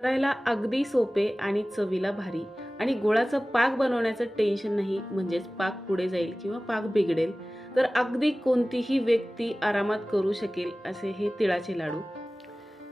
करायला अगदी सोपे आणि चवीला भारी. आणि गुळाचं पाक बनवण्याचं टेन्शन नाही म्हणजेच पाक पुढे जाईल किंवा पाक बिघडेल तर अगदी कोणतीही व्यक्ती आरामात करू शकेल असे हे तिळाचे लाडू.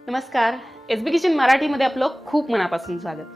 नमस्कार. एस बी किचन मराठीमध्ये आपलं खूप मनापासून स्वागत.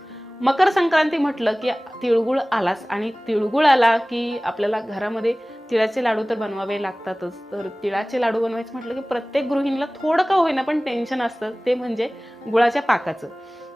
मकर संक्रांती म्हटलं की तिळगुळ आलाच आणि तिळगुळ आला की आपल्याला घरामध्ये तिळाचे लाडू तर बनवावे लागतातच. तर तिळाचे लाडू बनवायचे म्हटलं की प्रत्येक गृहिणीला थोडं का होईना पण टेन्शन असतं. ते म्हणजे गुळाच्या पाकाचं.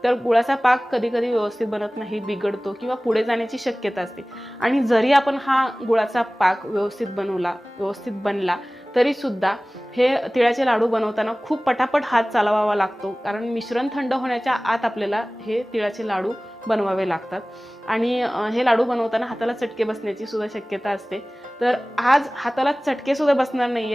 तर गुळाचा पाक कधी कधी व्यवस्थित बनत नाही बिघडतो किंवा पुढे जाण्याची शक्यता असते. आणि जरी आपण हा गुळाचा पाक व्यवस्थित बनवला व्यवस्थित बनला तरी सुद्धा हे तिळाचे लाडू बनवताना खूप पटापट हात चालवावा लागतो. कारण मिश्रण थंड होण्याच्या आत आपल्याला हे तिळाचे लाडू बनवावे लागतात. आणि हे लाडू बनवताना हाताला चटके बसण्याची सुद्धा शक्यता असते. तर आज हाताला चटके सुद्धा बसणार नाही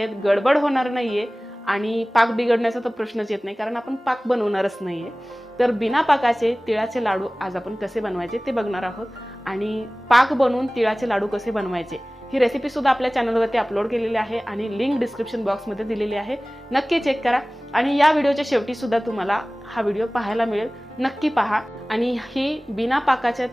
आहेत गडबड होणार नाही आहे आणि पाक बिघडण्याचा तर प्रश्नच येत नाही कारण आपण पाक बनवणारच नाही आहे तर बिना पाकाचे तिळाचे लाडू आज आपण कसे बनवायचे ते बघणार आहोत. आणि पाक बनवून तिळाचे लाडू कसे बनवायचे ही रेसिपीसुद्धा आपल्या चॅनलवरती अपलोड केलेली आहे आणि लिंक डिस्क्रिप्शन बॉक्समध्ये दिलेली आहे. नक्की चेक करा आणि या व्हिडिओच्या शेवटीसुद्धा तुम्हाला हा व्हिडिओ पाहायला मिळेल. नक्की पहा आणि ही बिना पाकाच्या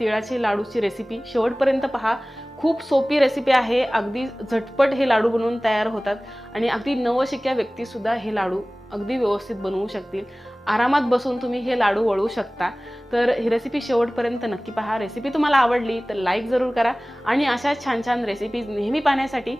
तिळाची लाडूची रेसिपी शेवटपर्यंत पहा. खूप सोपी रेसिपी आहे. अगदी झटपट हे लाडू बनवून तयार होतात आणि अगदी नवशिक्या व्यक्तीसुद्धा हे लाडू अगदी व्यवस्थित बनवू शकतील. आरामात बसून तुम्ही हे लाडू वळवू शकता. तर ही रेसिपी शेवटपर्यंत नक्की पहा. रेसिपी तुम्हाला आवडली तर लाईक जरूर करा. आणि अशा छान छान रेसिपीज नेहमी पाहण्यासाठी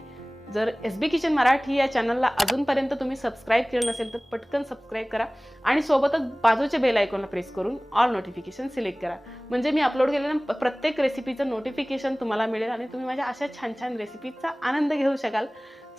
जर एस बी किचन मराठी या चॅनलला अजूनपर्यंत तुम्ही सबस्क्राईब केलं नसेल तर पटकन सबस्क्राईब करा. आणि सोबतच बाजूच्या बेल आयकॉनला प्रेस करून ऑल नोटिफिकेशन सिलेक्ट करा. म्हणजे मी अपलोड केलेल्या प्रत्येक रेसिपीचं नोटिफिकेशन तुम्हाला मिळेल आणि तुम्ही माझ्या अशा छान छान रेसिपीचा आनंद घेऊ शकाल.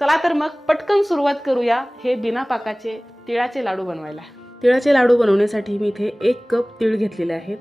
चला तर मग पटकन सुरुवात करूया हे बिना पाकाचे तिळाचे लाडू बनवायला. तिळाचे लाडू बनवण्यासाठी मी इथे एक कप तीळ घेतलेले आहेत.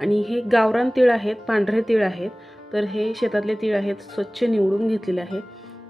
आणि हे गावरान तीळ आहेत पांढरे तीळ आहेत. तर हे शेतातले तीळ आहेत स्वच्छ निवडून घेतलेले आहेत.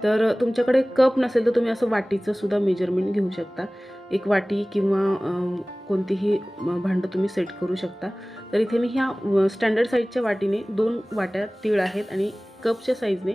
तर तुमच्याकडे कप नसेल तर तुम्ही असं वाटीचं सुद्धा मेजरमेंट घेऊ शकता. एक वाटी किंवा कोणतीही भांडं तुम्ही सेट करू शकता. तर इथे मी ह्या स्टँडर्ड साईजच्या वाटीने दोन वाट्या तीळ आहेत आणि कपच्या साईजने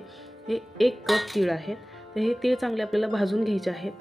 हे एक कप तीळ आहेत तर हे तीळ चांगले आपल्याला भाजून घ्यायचे आहेत.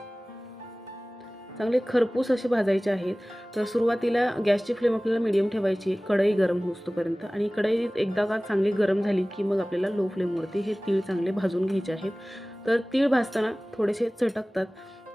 चांगले खरपूस असे भाजायचे आहेत. तर सुरुवातीला गॅसची फ्लेम आपल्याला मिडियम ठेवायची कढई गरम होतोपर्यंत आणि कढई एकदा का चांगली गरम झाली की मग आपल्याला लो फ्लेमवरती हे तीळ चांगले भाजून घ्यायचे आहेत. तर तीळ भाजताना थोडेसे चटकतात.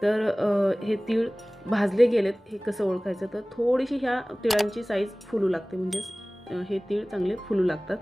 तर हे तीळ भाजले गेलेत हे कसं ओळखायचं? तर थोडीशी ह्या तिळांची साईज फुलू लागते. म्हणजेच हे तीळ चांगले फुलू लागतात.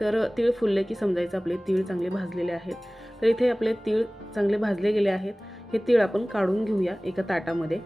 तर तीळ फुलले की समजायचं आपले तीळ चांगले भाजलेले आहेत. तर इथे आपले तीळ चांगले भाजले गेले आहेत. हे तीळ आपण काढून घेऊया एका ताटामध्ये.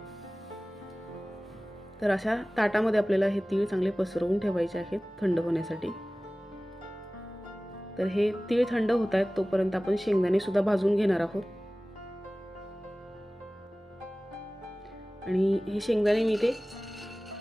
तर अशा ताटामध्ये आपल्याला हे तीळ चांगले पसरवून ठेवायचे आहेत थंड होण्यासाठी. तर हे तीळ थंड होत आहेत तोपर्यंत आपण शेंगदाणे सुद्धा भाजून घेणार आहोत. आणि हे शेंगदाणे मी ते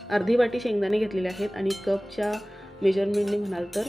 अर्धी वाटी शेंगदाणे घेतलेले आहेत आणि कपच्या मेजरमेंटने म्हणाल तर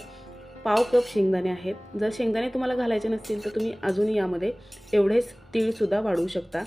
पाव कप शेंगदाणे आहेत. जर शेंगदाणे तुम्हाला घालायचे नसतील तर तुम्ही अजून यामध्ये एवढेच तीळसुद्धा वाढवू शकता.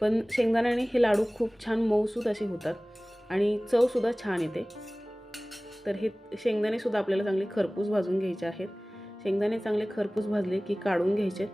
पण शेंगदाण्याने हे लाडू खूप छान मऊसूद असे होतात आणि चवसुद्धा छान येते. तर हे शेंगदाणेसुद्धा आपल्याला चांगले खरपूस भाजून घ्यायचे आहेत. शेंगदाणे चांगले खरपूस भाजले की काढून घ्यायचे.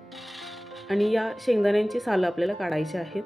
आणि या शेंगदाण्यांची सालं आपल्याला काढायची आहेत.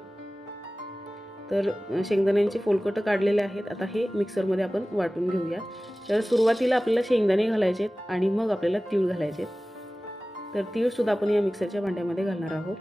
तर शेंगदाण्यांचे फोलकटं काढलेले आहेत. आता हे मिक्सरमध्ये आपण वाटून घेऊया. तर सुरुवातीला आपल्याला शेंगदाणे घालायचे आहेत आणि मग आपल्याला तीळ घालायचे आहेत. तर तीळसुद्धा आपण या मिक्सरच्या भांड्यामध्ये घालणार आहोत.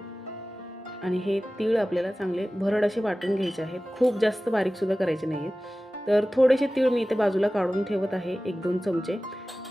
आणि हे तीळ आपल्याला चांगले भरड असे वाटून घ्यायचे आहेत. खूप जास्त बारीकसुद्धा करायचे नाही आहेत तर थोडेसे तीळ मी इथे बाजूला काढून ठेवत आहे एक दोन चमचे.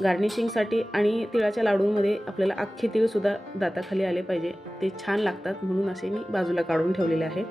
गार्निशिंगसाठी आणि तिळाच्या लाडूंमध्ये आपल्याला अख्खे तीळसुद्धा दाताखाली आले पाहिजे. ते छान लागतात म्हणून असे मी बाजूला काढून ठेवलेले आहे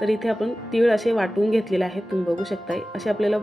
तर इथे आपण तीळ असे वाटून घेतलेले आहेत तुम्ही बघू शकताय. असे आपल्याला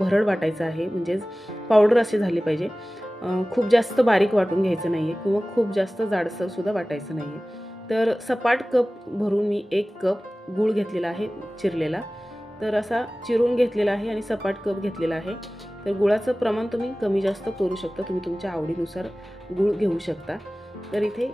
भरड वाटायचं आहे म्हणजेच पावडर असे झाले पाहिजे. खूप जास्त बारीक वाटून घ्यायचं नाही आहे किंवा खूप जास्त जाडसरसुद्धा वाटायचं नाही आहे तर सपाट कप भरून मी एक कप गूळ घेतलेला आहे चिरलेला. तर असा चिरून घेतलेला आहे आणि सपाट कप घेतलेला आहे. तर गुळाचं प्रमाण तुम्ही कमी जास्त करू शकता तुम्ही तुमच्या आवडीनुसार गूळ घेऊ शकता. तर इथे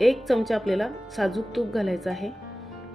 एक चमचा आपल्याला साजूक तूप घालायचं आहे.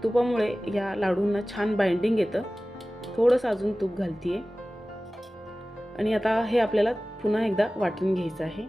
तुपामुळे या लाडूंना छान बाइंडिंग येतं. थोडंसं अजून तूप घालते आणि आता हे आपल्याला पुन्हा एकदा वाटून घ्यायचं आहे.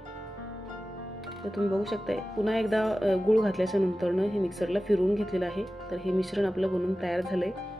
तर तुम्ही बघू शकताय पुन्हा एकदा गूळ घातल्याच्या नंतरनं हे मिक्सरला फिरवून घेतलेलं आहे. तर हे मिश्रण आपलं बनून तयार झालं आहे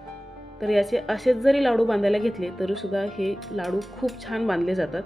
तर याचे असेच जरी लाडू बांधायला घेतले तरी सुद्धा हे लाडू खूप छान बांधले जातात.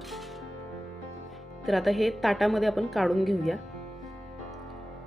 तर आता हे ताटामध्ये आपण काढून घेऊया.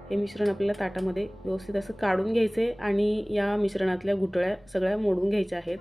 हे मिश्रण आपल्याला ताटामध्ये व्यवस्थित असं काढून घ्यायचं आहे आणि या मिश्रणातल्या घुटळ्या सगळ्या मोडून घ्यायच्या आहेत.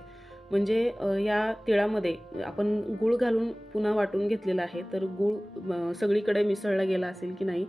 म्हणजे या तिळामध्ये आपण गूळ घालून पुन्हा वाटून घेतलेला आहे तर गूळ सगळीकडे मिसळला गेला असेल की नाही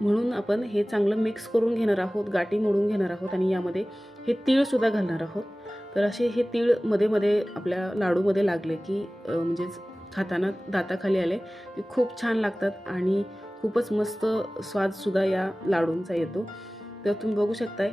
म्हणून आपण हे चांगलं मिक्स करून घेणार आहोत गाठी मोडून घेणार आहोत आणि यामध्ये हे तीळसुद्धा घालणार आहोत. तर असे हे तीळमध्ये मध्ये आपल्या लाडूमध्ये लागले की म्हणजेच खाताना दाताखाली आले की खूप छान लागतात आणि खूपच मस्त स्वादसुद्धा या लाडूंचा येतो. तर तुम्ही बघू शकताय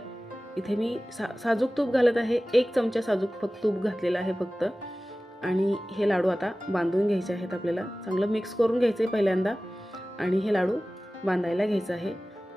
इथे मी सा साजूक तूप घालत आहे. एक चमचा साजूक फक्त तूप घातलेलं आहे फक्त. आणि हे लाडू आता बांधून घ्यायचे आहेत आपल्याला. चांगलं मिक्स करून घ्यायचं आहे पहिल्यांदा. आणि हे लाडू बांधायला घ्यायचं आहे.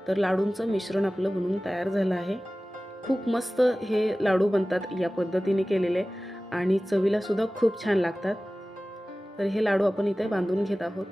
तर लाडूंचं मिश्रण आपलं बनवून तयार झालं आहे. खूप मस्त हे लाडू बनतात या पद्धतीने केलेले. आणि चवीलासुद्धा खूप छान लागतात. तर हे लाडू आपण इथे बांधून घेत आहोत.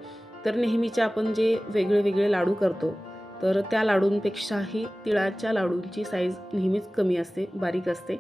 तर नेहमीचे आपण जे वेगळे वेगळे लाडू करतो तर त्या लाडूंपेक्षाही तिळाच्या लाडूंची साईज नेहमीच कमी असते बारीक असते.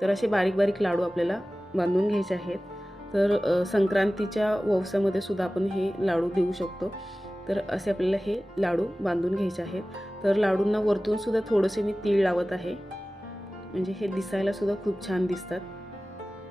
तर असे बारीक बारीक लाडू आपल्याला बांधून घ्यायचे आहेत. तर संक्रांतीच्या ववसामध्ये सुद्धा आपण हे लाडू देऊ शकतो. तर असे आपल्याला हे लाडू बांधून घ्यायचे आहेत. तर लाडूंना वरतून सुद्धा थोडेसे मी तीळ लावत आहे. म्हणजे हे दिसायला सुद्धा खूप छान दिसतात.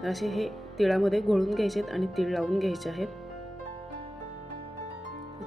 असे हे तिळामध्ये घोळून घ्यायचे आहेत आणि तीळ लावून घ्यायचे आहेत.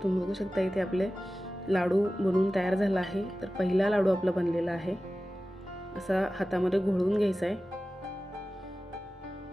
तुम्ही बघू शकता इथे आपले लाडू बनवून तयार झाला आहे. तर पहिला लाडू आपला बनलेला आहे. असा हातामध्ये घोळून घ्यायचा आहे.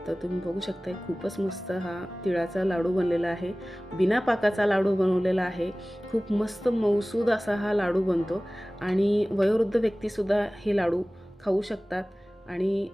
तर तुम्ही बघू शकताय खूपच मस्त हा तिळाचा लाडू बनलेला आहे. बिना पाकाचा लाडू बनवलेला आहे. खूप मस्त मौसूद असा हा लाडू बनतो. आणि वयोवृद्ध व्यक्तीसुद्धा हे लाडू खाऊ शकतात. आणि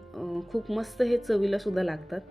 खूप मस्त हे चवीलासुद्धा लागतात.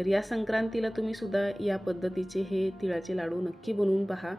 तर या संक्रांतीला तुम्ही सुद्धा या पद्धतीचे हे तिळाचे लाडू नक्की बनवून पहा.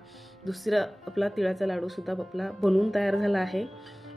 दुसरा आपला तिळाचा लाडूसुद्धा आपला बनवून तयार झाला आहे.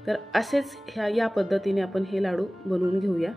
तर असेच ह्या या पद्धतीने आपण हे लाडू बनवून घेऊया.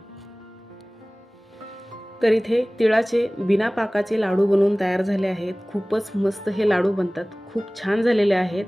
तर इथे तिळाचे बिना पाकाचे लाडू बनवून तयार झाले आहेत. खूपच मस्त हे लाडू बनतात. खूप छान झालेले आहेत.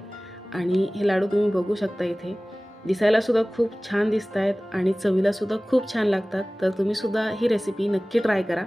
आणि हे लाडू तुम्ही बघू शकता इथे. दिसायलासुद्धा खूप छान दिसत आहेत आणि चवीलासुद्धा खूप छान लागतात. तर तुम्हीसुद्धा ही रेसिपी नक्की ट्राय करा.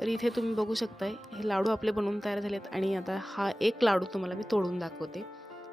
तर इथे तुम्ही बघू शकताय हे लाडू आपले बनवून तयार झालेत आणि आता हा एक लाडू तुम्हाला मी तोडून दाखवते.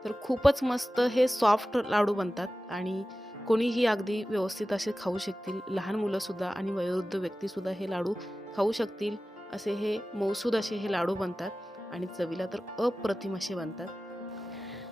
तर खूपच मस्त हे सॉफ्ट लाडू बनतात आणि कोणीही अगदी व्यवस्थित असे खाऊ शकतील. लहान मुलंसुद्धा आणि वयोवृद्ध व्यक्तीसुद्धा हे लाडू खाऊ शकतील. असे हे मौसूद असे हे लाडू बनतात आणि चवीला तर अप्रतिम असे बनतात.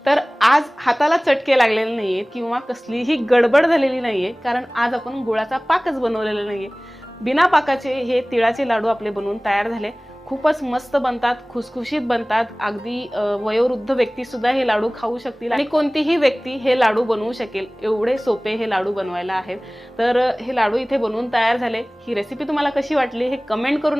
तर आज हाताला चटके लागलेले नाही आहेत किंवा कसलीही गडबड झालेली नाही आहे कारण आज आपण गुळाचा पाकच बनवलेला नाही आहे बिना पाकाचे हे तिळाचे लाडू आपले बनवून तयार झाले. खूपच मस्त बनतात खुसखुशीत बनतात. अगदी वयोवृद्ध व्यक्तीसुद्धा हे लाडू खाऊ शकतील आणि कोणतीही व्यक्ती हे लाडू बनवू शकेल. एवढे सोपे हे लाडू बनवायला आहेत. तर हे लाडू इथे बनवून तयार झाले. ही रेसिपी तुम्हाला कशी वाटली हे कमेंट करून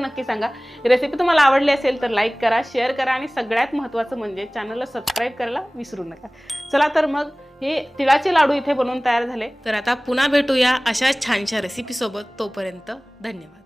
नक्की सांगा. रेसिपी तुम्हाला आवडली असेल तर लाईक करा शेअर करा आणि सगळ्यात महत्त्वाचं म्हणजे चॅनलला सबस्क्राईब करायला विसरू नका. चला तर मग हे तिळाचे लाडू इथे बनवून तयार झाले. तर आता पुन्हा भेटूया अशाच छानशा रेसिपीसोबत तोपर्यंत धन्यवाद.